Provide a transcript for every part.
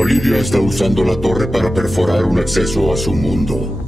Olivia está usando la torre para perforar un acceso a su mundo.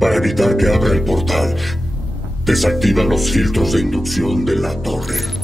Para evitar que abra el portal, desactiva los filtros de inducción de la torre.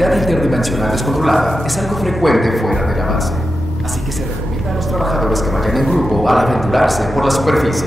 La actividad interdimensional descontrolada es algo frecuente fuera de la base, así que se recomienda a los trabajadores que vayan en grupo al aventurarse por la superficie.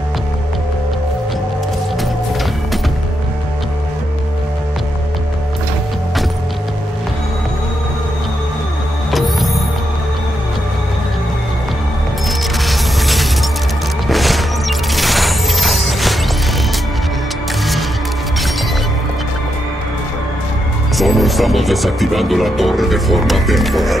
Estamos desactivando la torre de forma temporal.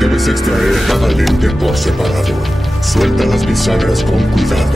Debes extraer cada lente por separado. Suelta las bisagras con cuidado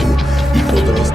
y podrás...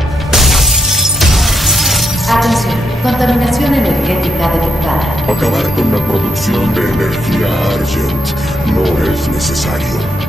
Atención, contaminación energética detectada. Acabar con la producción de energía Argent no es necesario.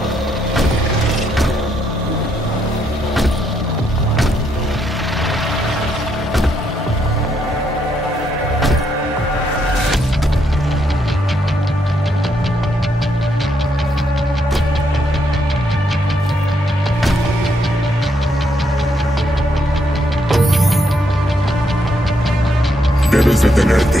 Detenerte.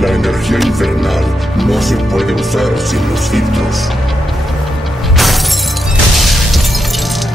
La energía infernal no se puede usar sin los filtros.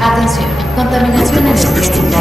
Atención, Lo que contaminación vas a destruir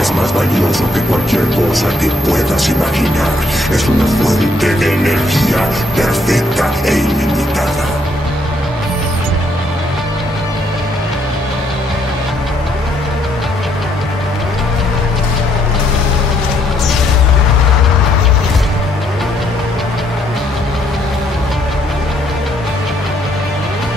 es más valioso que cualquier cosa que puedas imaginar. Es una fuente de energía perfecta e ilimitada.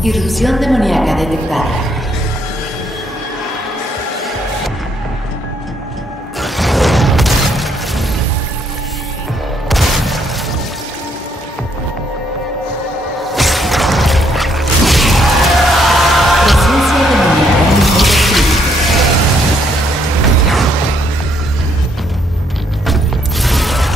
Irrupción demoníaca detectada.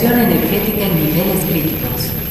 Energética en niveles críticos.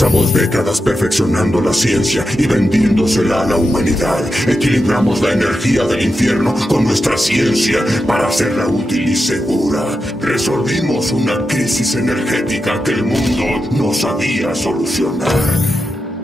Pasamos décadas perfeccionando la ciencia y vendiéndosela a la humanidad. Equilibramos la energía del infierno con nuestra ciencia para hacerla útil y segura. Resolvimos una crisis energética que el mundo no sabía solucionar.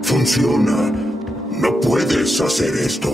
Funciona. No puedes hacer esto.